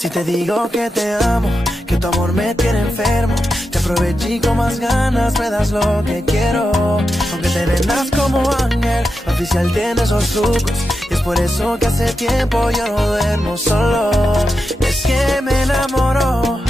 Si te digo que te amo, que tu amor me tiene enfermo, te aproveché con más ganas me das lo que quiero. Aunque te vendas como ángel, oficial tiene esos trucos. Y es por eso que hace tiempo yo no duermo solo. Es que me enamoró,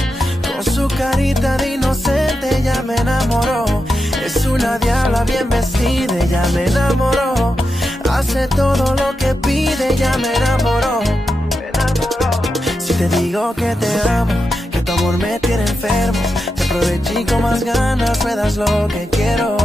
con su carita de inocente ya me enamoró. Es una diabla bien vestida, ya me enamoró. Hace todo lo que pide, ya. Me enamoró. Te digo que te amo, que tu amor me tiene enfermo, te aproveché con más ganas me das lo que quiero.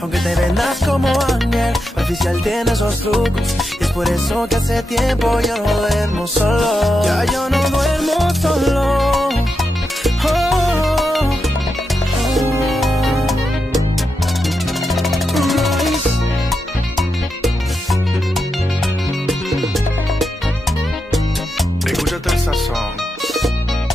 Aunque te vendas como ángel, oficial tiene esos trucos. Y es por eso que hace tiempo yo no duermo solo. Ya yo no duermo solo.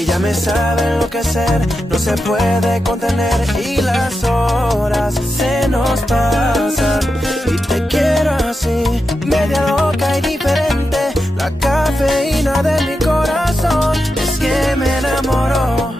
Ella me sabe enloquecer, no se puede contener y las horas se nos pasan. Y te quiero así, media loca y diferente, la cafeína de mi corazón. Es que me enamoró,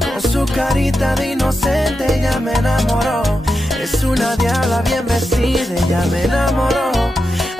con su carita de inocente ya me enamoró. Es una diabla bien vestida, ya me enamoró.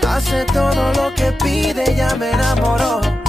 Hace todo lo que pide, enamoró, me enamoró.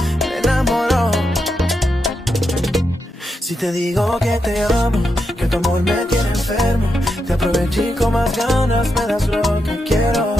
Si te digo que te amo, que tu amor me tiene enfermo, te aproveché con más ganas me das lo que quiero.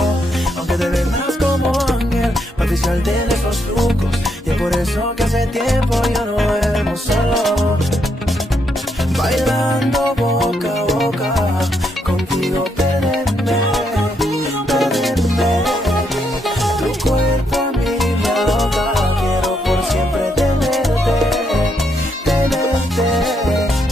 Aunque te vendas como ángel, oficial tiene esos trucos, y es por eso que hace tiempo yo no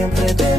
siempre te